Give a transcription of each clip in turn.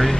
you?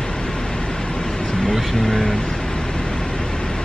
It's emotionless.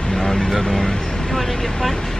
And all these other ones. You want to get punched?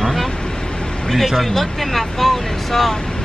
Huh? No? What are you Because you about? looked at my phone and saw.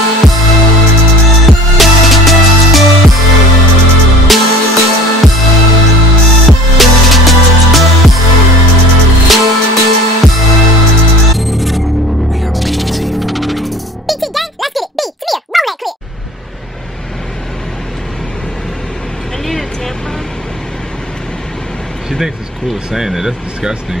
She thinks it's cool saying that. That's disgusting.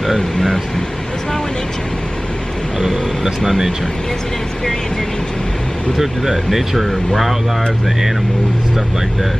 That is nasty. What's wrong with nature? Uh, that's not nature. Yes, it is. Experience your nature. Who told you that? Nature, wildlife, and animals, and stuff like that.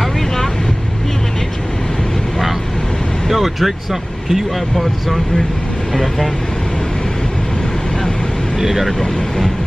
Are we not human nature? Wow. Yo, Drake, song. Can you uh, pause the song for me on my phone? Oh, Yeah, I gotta go on my phone.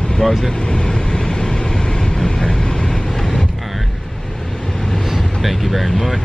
it Pause it. Okay. All right. Thank you very much.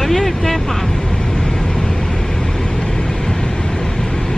I need a tampon.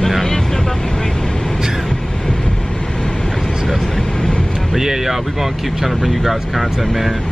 No. it is still about me right That's disgusting. But yeah, y'all, we're gonna keep trying to bring you guys content, man.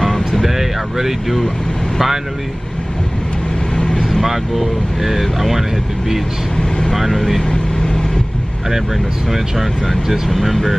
Um, today, I really do. Finally, this is my goal. Is I want to hit the beach. Finally, I didn't bring the swimming trunks, and I just remember.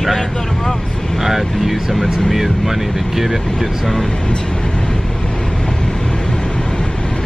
You better go to Ross. I had to use some of Tamia's money to get it, get some.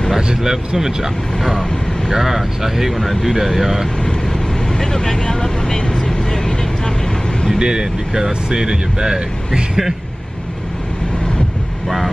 'Cause I just left swimming trunks. Oh gosh, I hate when I do that, y'all. It's okay, I love my bathing suit too. You didn't tell me. You didn't because I see it in your bag. wow.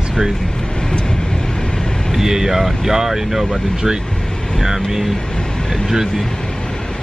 It's crazy. But yeah, y'all. Y'all already know about the Drake. You know what I mean? That Drizzy.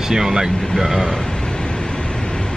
She don't like the, the uh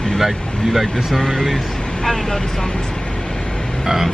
you like you like this song at least? I don't know the songs. Oh.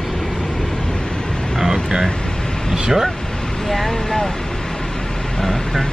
Oh, okay. You sure? Yeah, I don't know. Oh, okay.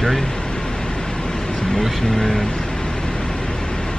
Sure you? It's emotionless.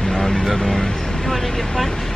And all these other ones. You want to get punched?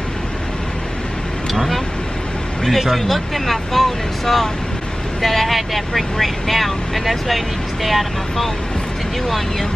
Huh? No? What are you Because you talking about? looked at my phone and saw that I had that break written down. And that's why you need to stay out of my phone to do on you.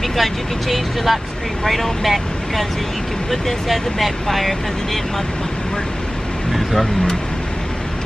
Because you can change the lock screen right on back. Because you can put this as a backfire because it didn't motherfucking work. What are you talking about?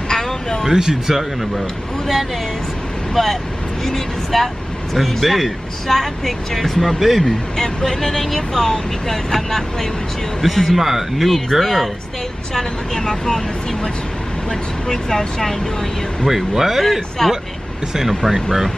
I don't know What is she talking about? who that is, but you need to stop That's babe. shotting pictures It's my baby. and putting it in your phone because I'm not playing with you. This is my new need girl. Stay, stay trying to look at my phone to see which pranks I was trying to do on you. Wait, what? What? it. This ain't a prank, bro.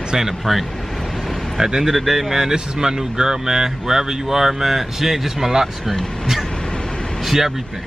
This ain't a prank. At the end of the day, Yeah. man, this is my new girl, man. Wherever you are, man, she ain't just my lock screen. she everything.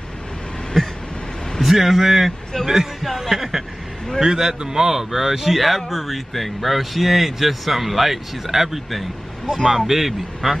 you see what I'm saying? So where was y'all at? We was at the mall, bro. She everything, bro. She ain't just something light. She's everything. What It's my mall? baby, huh?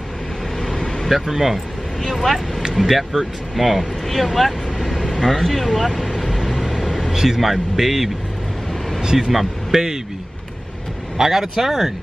Deptford Mall. You what? Deptford Mall. You what? Huh? You what? She's my baby. She's my baby. I gotta turn.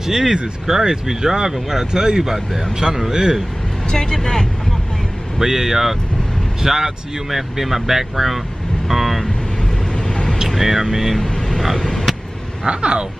Jesus Christ, we driving. What I tell you about that? I'm trying to live. Change it back. I'm not playing. But yeah, y'all. Shout out to you, man, for being my background. Um, and I mean, I, ow.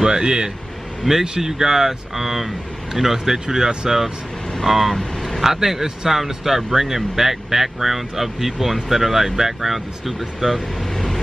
But yeah, make sure you guys, um, you know, stay true to yourselves. Um, I think it's time to start bringing back backgrounds of people instead of like backgrounds of stupid stuff.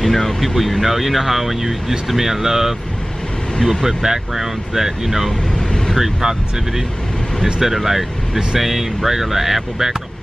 You know, people you know. You know how when you used to be in love, you would put backgrounds that you know create positivity instead of like the same regular Apple background.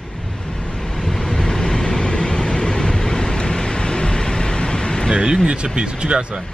Yeah, you can get your piece. What you got to say?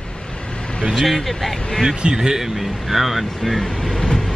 Cause you Change it back, girl. you keep hitting me, I don't understand.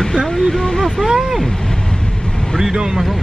What the hell are you doing on my phone? What are you doing on my phone?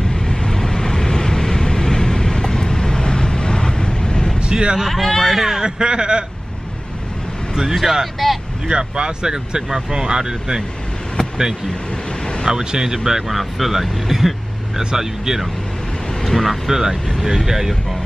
She has her phone right here. so you Change got you got five seconds to take my phone out of the thing. Thank you. I would change it back when I feel like it. That's how you get them. When I feel like it. Yeah, you got your phone.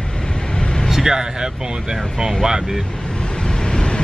She got her headphones and her phone. Why, bitch?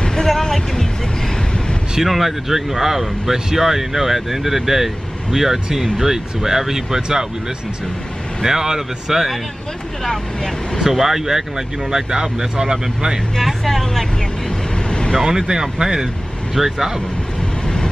Because I don't like your music. She don't like the Drake new album, but she already know at the end of the day, we are Team Drake. So whatever he puts out, we listen to. Now all of a sudden, didn't listen to the album yet. so why are you acting like you don't like the album? That's all I've been playing. Yeah, I said I don't like your music. The only thing I'm playing is Drake's album.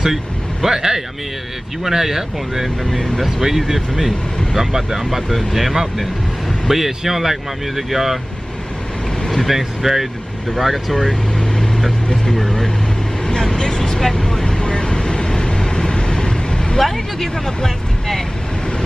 So, but hey, I mean, if you want to have your headphones in, I mean, that's way easier for me. So I'm about to, I'm about to jam out then. But yeah, she don't like my music, y'all. She thinks it's very derogatory. That's, that's the word, right? No, disrespectful is the word. Why did you give him a plastic bag?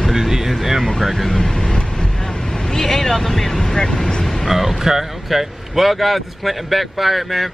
Cause he's eating his animal crackers. Uh, he ate all the animal crackers. oh, okay, okay. Well, guys, this planting backfired, man.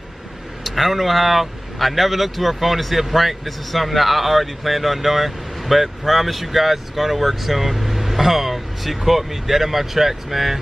I don't know how. I never looked to her phone to see a prank. This is something that I already planned on doing. But promise you guys, it's gonna work soon. Um, she caught me dead in my tracks, man.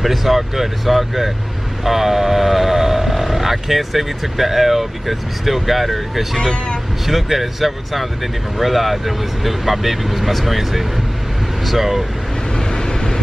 But it's all good. It's all good. Uh, I can't say we took the L because we still got her because she looked she looked at it several times and didn't even realize it was, it was my baby was my screensaver. So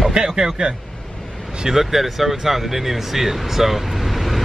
okay, okay, okay. She looked at it several times and didn't even see it. So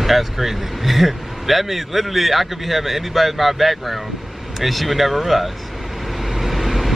that's crazy. that means literally I could be having anybody in my background and she would never realize.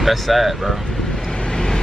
That's sad, bro.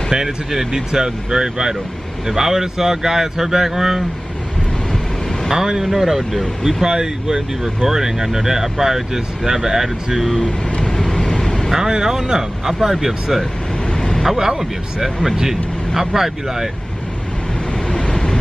Paying attention to details is very vital. If I would have saw a guy as her background, I don't even know what I would do. We probably wouldn't be recording, I know that. I'd probably just have an attitude. I don't, I don't know. I'd probably be upset. I I wouldn't be upset. I'm a G. I'd probably be like,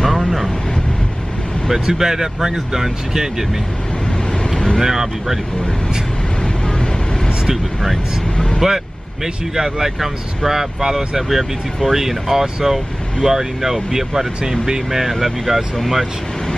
I don't know. But too bad that prank is done. She can't get me. And now I'll be ready for it. Stupid pranks. But make sure you guys like, comment, subscribe, follow us at We Are BT4E, and also you already know, be a part of Team B, man. I love you guys so much.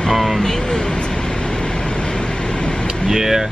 Um, yeah,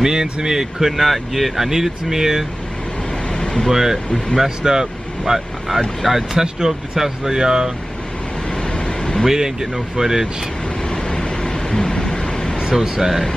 me and Tamia could not get. I needed Tamia, but we messed up. I I, I test drove the Tesla, y'all. We didn't get no footage. So sad.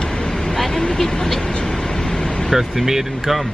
Why didn't we get footage? Because Tamia didn't come.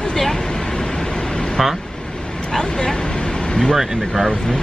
I was there. Huh? I was there. You weren't in the car with me.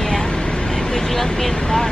Yeah. Because you left me in the car.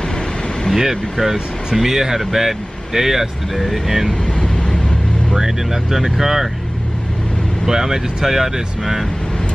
Yeah, because Tamia had a bad day yesterday and Brandon left her in the car. But I'm gonna just tell y'all this, man.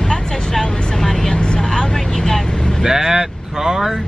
I touched out with somebody else, so I'll bring you guys. That car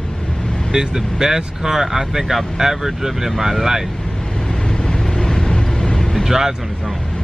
is the best car I think I've ever driven in my life. It drives on its own.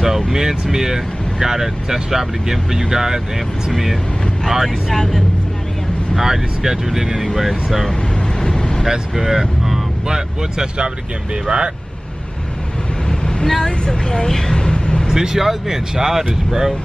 So me and Tamia gotta test drive it again for you guys and for Tamia. I I already, test drive it with somebody else. I already scheduled it anyway, so that's good. Um, but we'll test drive it again, babe, alright? No, it's okay. See, she always being childish, bro.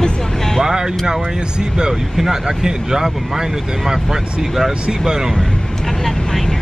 It's okay. Why are you not wearing your seatbelt? You cannot, I can't drive a minor in my front seat without a seatbelt on. I'm not a minor.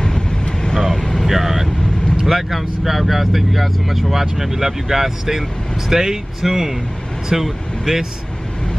Oh god. Like, comment, subscribe, guys. Thank you guys so much for watching, man. We love you guys. Stay stay tuned to this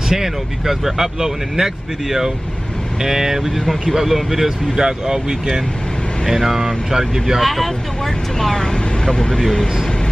channel because we're uploading the next video. And we're just gonna keep uploading videos for you guys all weekend. And um try to give y'all I a couple have to work tomorrow. couple videos.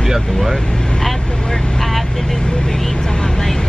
You have to what? I have to work. I have to do Uber Eats on my bike.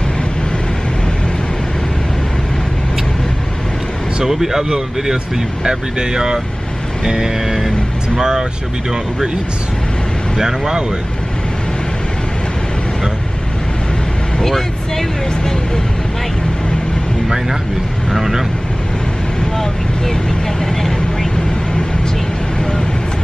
So we'll be uploading videos for you every day, y'all. And tomorrow she'll be doing Uber Eats down in Wildwood. So, or didn't say we were spending the night. we might not be. I don't know. Well, we can't because I didn't bring changing clothes.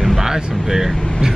Then buy some pair. you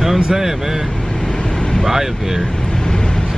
know what I'm saying, man? Buy a pair.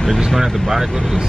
We're just gonna have to buy clothes.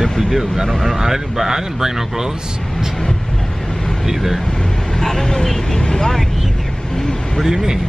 If we do, I don't. I, don't, I didn't buy. I didn't bring no clothes either. I don't know who you think you are either. What do you mean?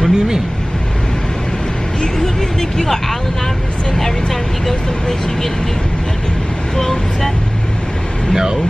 What do you mean? You, who do you think you are, Allen Iverson? Every time you go someplace, you get a new, a new clothes set. No,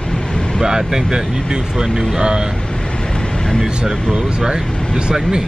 but I think that you do for a new uh, a new set of clothes, right? Just like me.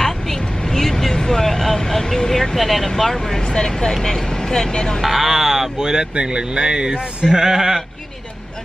I think you do for a, a new haircut at a barber instead of cutting it, cutting it on Ah, boy, that thing look nice.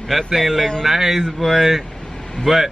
that thing look nice, boy. But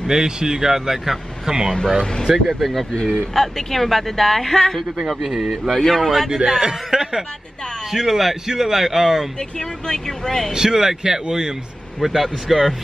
make sure you guys like, come, come on, bro. Take that thing off your head. Oh, the camera about to die. Take the thing off your head. Like you don't want to do that. about to die. she look like she look like um the camera blinking red. she look like Katt Williams without the scarf.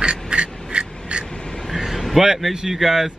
but make sure you guys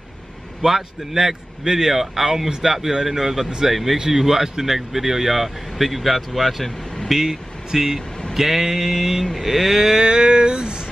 watch the next video. I almost stopped because I didn't know what I was about to say. Make sure you watch the next video, y'all. Thank you guys for watching. BT gang is